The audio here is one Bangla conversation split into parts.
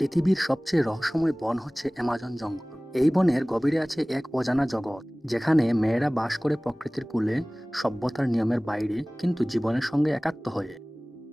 পৃথিবীর সবচেয়ে রহস্যময় বন হচ্ছে অ্যামাজন জঙ্গল। এই বনের গভীরে আছে এক অজানা জগৎ, যেখানে মেয়েরা বাস করে প্রকৃতির কূলে, সভ্যতার নিয়মের বাইরে, কিন্তু জীবনের সঙ্গে একাত্ম হয়ে।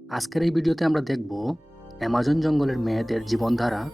আজকের এই ভিডিওতে আমরা দেখব অ্যামাজন জঙ্গলের মেয়েদের জীবনধারা,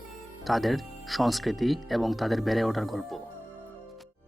তাদের সংস্কৃতি এবং তাদের বেড়ে ওঠার গল্প।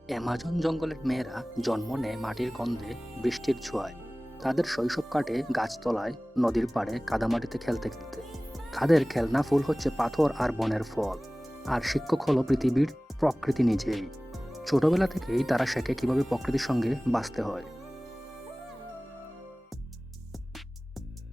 অ্যামাজন জঙ্গলের মেয়েরা জন্ম নেয় মাটির গন্ধে, বৃষ্টির ছোঁয়ায়। তাদের শৈশব কাটে গাছতলায়, নদীর পাড়ে, কাদামাটিতে খেলতে খেলতে। তাদের খেলনা ফুল হচ্ছে পাথর আর বনের ফল। আর শিক্ষক হলো পৃথিবীর প্রকৃতি নিজেই। ছোটবেলা থেকেই তারা শেখে কীভাবে প্রকৃতির সঙ্গে বাঁচতে হয়।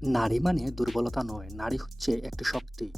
নারী মানে দুর্বলতা নয়, নারী হচ্ছে একটি শক্তি।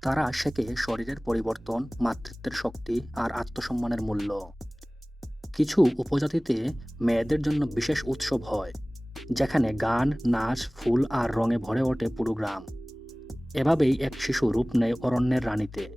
তারা শেখে শরীরের পরিবর্তন, মাতৃত্বের শক্তি আর আত্মসম্মানের মূল্য। কিছু উপজাতিতে মেয়েদের জন্য বিশেষ উৎসব হয়। যেখানে গান, নাচ, ফুল আর রঙে ভরে ওঠে পুরো গ্রাম। এভাবেই এক শিশু রূপ নেয় অরণ্যের রানীতে।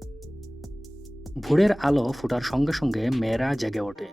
ভোরের আলো ফোটার সঙ্গে সঙ্গে মেয়েরা জেগে ওঠে।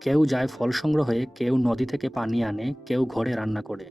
কেউ যায় ফল সংগ্রহে, কেউ নদী থেকে পানি আনে, কেউ ঘরে রান্না করে।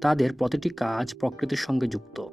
তাদের প্রতিটি কাজ প্রকৃতির সঙ্গে যুক্ত।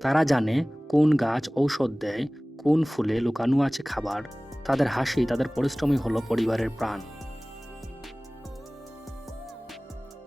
তারা জানে কোন গাছ ঔষধ দেয়, কোন ফুলে লুকানো আছে খাবার। তাদের হাসি, তাদের পরিশ্রমই হলো পরিবারের প্রাণ।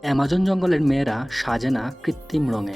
অ্যামাজন জঙ্গলের মেয়েরা সাজে না কৃত্রিম রঙে।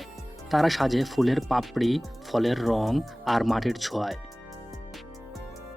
তারা সাজে ফুলের পাপড়ি, ফলের রং আর মাটির ছোঁয়ায়।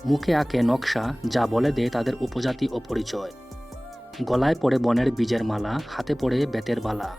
মুখে আঁকে নকশা যা বলে দেয় তাদের উপজাতি ও পরিচয়। গলায় পড়ে বনের বীজের মালা, হাতে পড়ে বেতের বালা।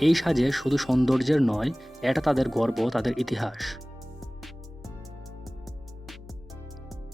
এই সাজে শুধু সৌন্দর্যের নয়, এটা তাদের গর্ব, তাদের ইতিহাস।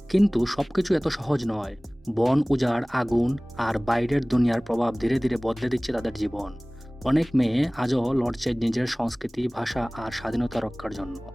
কিন্তু সবকিছু এত সহজ নয়। বন উজাড়, আগুন আর বাইরের দুনিয়ার প্রভাব ধীরে ধীরে বদলে দিচ্ছে তাদের জীবন। অনেক মেয়ে আজও লড়ছে নিজের সংস্কৃতি, ভাষা আর স্বাধীনতা রক্ষার জন্য।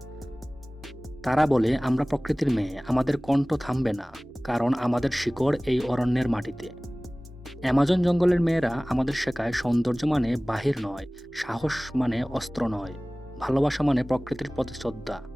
তারা বলে, আমরা প্রকৃতির মেয়ে, আমাদের কণ্ঠ থামবে না, কারণ আমাদের শিকড় এই অরণ্যের মাটিতে। অ্যামাজন জঙ্গলের মেয়েরা আমাদের শেখায়, সৌন্দর্য মানে বাহির নয়, সাহস মানে অস্ত্র নয়, ভালোবাসা মানে প্রকৃতির প্রতি শ্রদ্ধা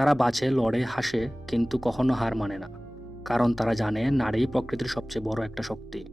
তারা বাঁচে, লড়ে, হাসে, কিন্তু কখনো হার মানে না। কারণ তারা জানে, নারী প্রকৃতির সবচেয়ে বড় একটা শক্তি।